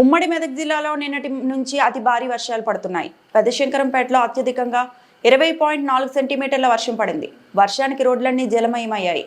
ఉమ్మడి మెదక్ జిల్లాలో నిన్నటి నుంచి అతి భారీ వర్షాలు పడుతున్నాయి. పెద్దశంకరంపేటలో అత్యధికంగా ఇరవై పాయింట్ నాలుగు సెంటీమీటర్ల వర్షం పడింది. వర్షానికి రోడ్లన్నీ జలమయమయ్యాయి.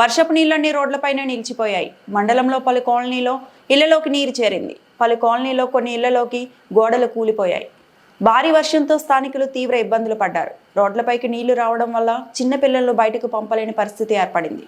వర్షపు నీళ్ళన్నీ రోడ్లపైనే నిలిచిపోయాయి. మండలంలో పలు కాలనీలో ఇళ్ళలోకి నీరు చేరింది. పలు కాలనీలో కొన్ని ఇళ్ళలోకి గోడలు కూలిపోయాయి. భారీ వర్షంతో స్థానికులు తీవ్ర ఇబ్బందులు పడ్డారు. రోడ్లపైకి నీళ్ళు రావడం వల్ల చిన్నపిల్లలు బయటకు పంపలేని పరిస్థితి ఏర్పడింది.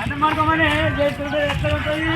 అన్నం మార్గమని చేస్తుంటే ఎట్లా ఉంటుంది?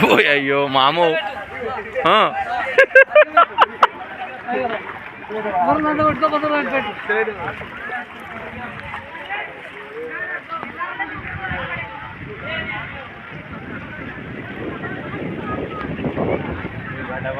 పురుగు అయ్యో మాము. ఆ.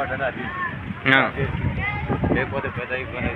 ના બે પોતે પેદાઈ કરે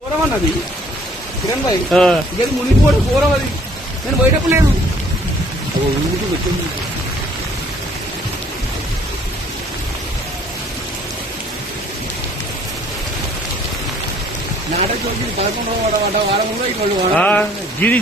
ఘోరం అన్నది కిరణ్ భాయ్ ఇది మునిగిపోవడం ఘోరం అది నేను బయటకు లేదు.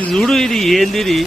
చూడు ఇది ఏంది ఇది?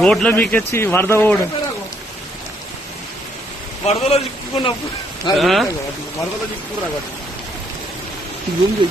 రోడ్ల మీకొచ్చి వరద ఓడు వరదలో చిక్కుకున్నప్పుడు? వరదలో చిక్కుకురా ఉంది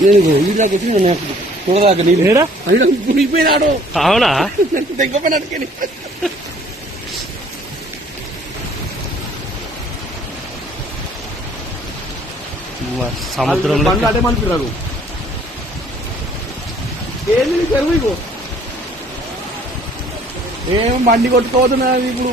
నేను వీళ్ళకి వచ్చి నేను చూడదాకా నీళ్ళు? అయినా మునిగిపోయినాడు. అవునా? సముద్రంలో బండ్లు అటే మలిపిరారు ఏంది చెరువు ఇగో. ఏం బండి కొట్టుకోవద్దున్నది ఇప్పుడు.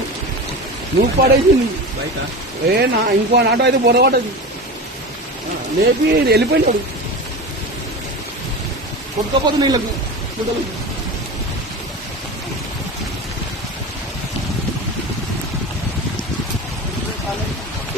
నువ్వు పడేసింది. ఏ నా ఇంకో నాటో అయితే బొరగొట్టది లేపి వెళ్ళిపోయినాడు. కొట్టుకోపోతు నీళ్ళకు గుడ్డలు.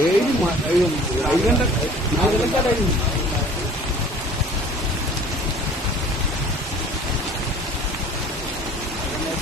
ఏది ఐదు గంటల నాలుగు గంటల అయింది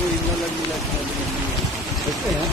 ko yung lalag-lalag na binigyan. Ito eh, ha?